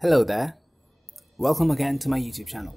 Hello there, welcome again to my YouTube channel.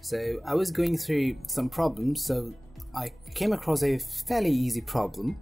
So I was going through some problems so I came across a fairly easy problem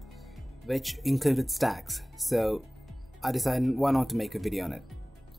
which included stacks. So I decided why not to make a video on it.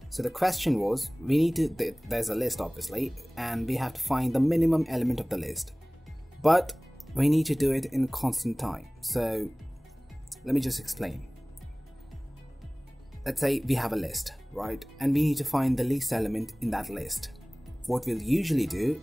So the question was we need to there's a list obviously and we have to find the minimum element of the list. But we need to do it in constant time. So let me just explain let's say we have a list right? And we need to find the least element in that list. What we'll usually do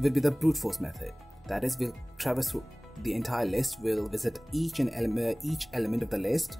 will be the brute force method. That is we'll traverse the entire list we'll visit each and element uh, each element of the list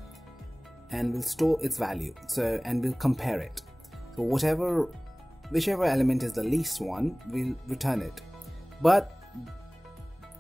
and we'll store its value. So and we'll compare it. So whatever whichever element is the least one we'll return it. But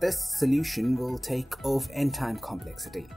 this solution will take of n time complexity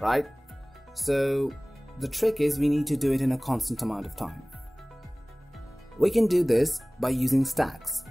right? So the trick is we need to do it in a constant amount of time. We can do this by using stacks.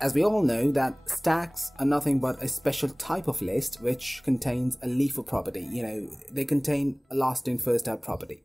As we all know that stacks are nothing but a special type of list which contains a LIFO property, you know, they contain a last in first out property.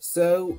So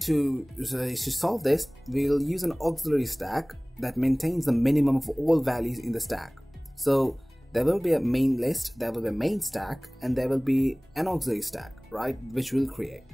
to, to solve this, we'll use an auxiliary stack that maintains the minimum of all values in the stack. So there will be a main list, there will be a main stack, and there will be an auxiliary stack, right, which we'll create.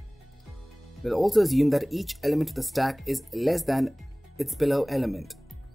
We'll also assume that each element of the stack is less than its below element.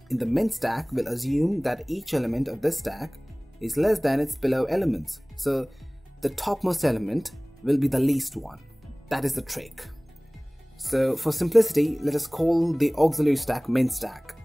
In the min stack, we'll assume that each element of this stack is less than its below elements. So the topmost element will be the least one. That is the trick. So for simplicity, let us call the auxiliary stack min stack.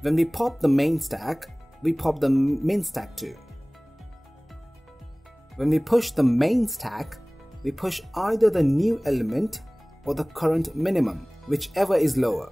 When we pop the main stack, we pop the min stack too. When we push the main stack, we push either the new element or the current minimum, whichever is lower.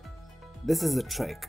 This is the trick.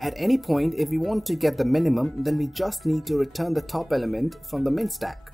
At any point, if we want to get the minimum, then we just need to return the top element from the min stack.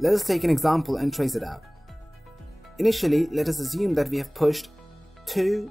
Let us take an example and trace it out. Initially, let us assume that we have pushed two,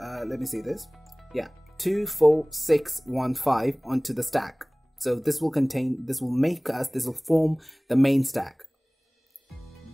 uh, let me see this, yeah, 24615 onto the stack. So this will contain, this will make us, this will form the main stack.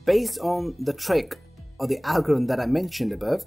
Based on the trick or the algorithm that I mentioned above,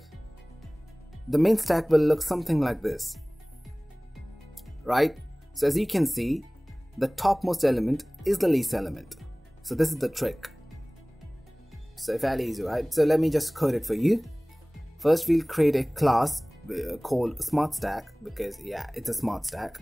the main stack will look something like this. Right? So as you can see, the topmost element is the least element. So this is the trick. So fairly easy, right? So let me just code it for you. First, we'll create a class called smart stack because yeah it's a smart stack.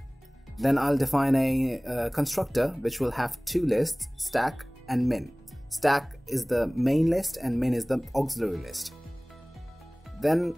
Then I'll define a uh, constructor which will have two lists stack and min. Stack is the main list and min is the auxiliary list. Then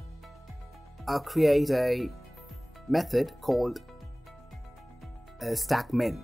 I'll create a method called uh, stack min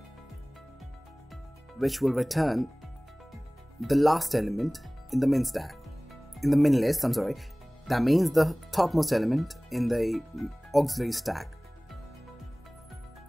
which will return the last element in the min stack in the min list I'm sorry that means the topmost element in the auxiliary stack.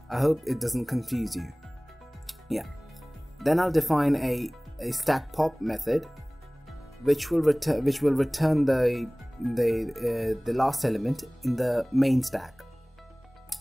I hope it doesn't confuse you. Yeah. Then I'll define a, a stack pop method which will return which will return the the uh, the last element in the main stack.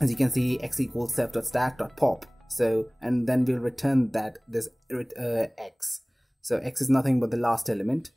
As you can see x equals self.stack.pop. So and then we'll return that this uh, x. So x is nothing but the last element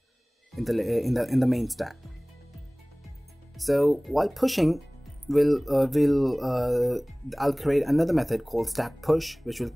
in the uh, in the in the main stack. So while pushing, we'll, uh, we'll uh, I'll create another method called stack push, which will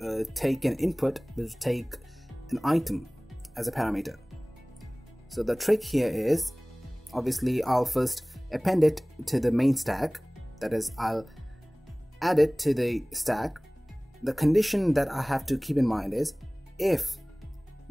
uh, take an input, will take an item as a parameter. So the trick here is, obviously I'll first append it to the main stack, that is I'll add it to the stack. The condition that I have to keep in mind is if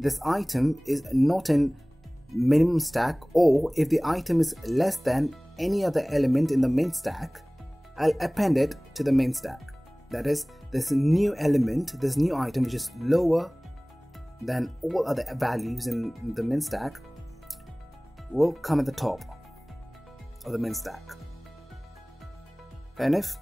this item is not in minimum stack or if the item is less than any other element in the main stack, I'll append it to the main stack. That is, this new element, this new item which is lower than all other values in the min stack will come at the top of the min stack. Fair enough?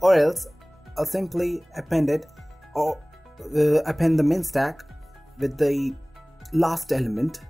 Or else I'll simply append it or uh, append the min stack with the last element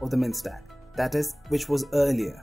of the min stack that is which was earlier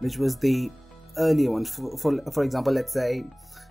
which was the earlier one for, for, for example let's say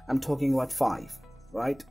i'm talking about 5 right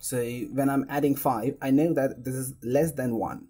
So when I'm adding 5, I know that this is less than 1.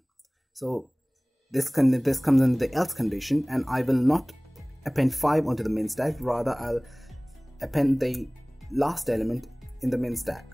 So this, can, this comes in the else condition and I will not append 5 onto the main stack, rather I'll append the last element in the main stack.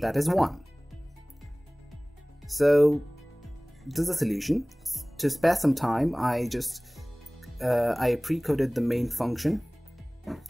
That is 1. So this is a solution. To spare some time, I just uh, I pre-coded the main function.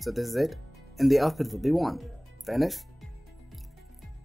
So this is it. And the output will be 1. Finish.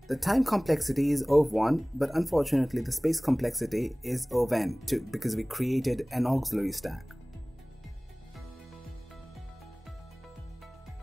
The time complexity is O of 1, but unfortunately the space complexity is O of n too, because we created an auxiliary stack.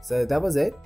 So that was it.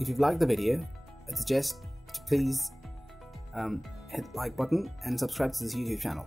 If you've liked the video, I suggest to please um, hit like button and subscribe to this YouTube channel.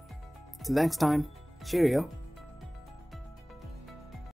Till next time, cheerio.